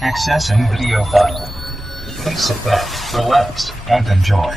Accessing video file. Please sit back, relax, and enjoy.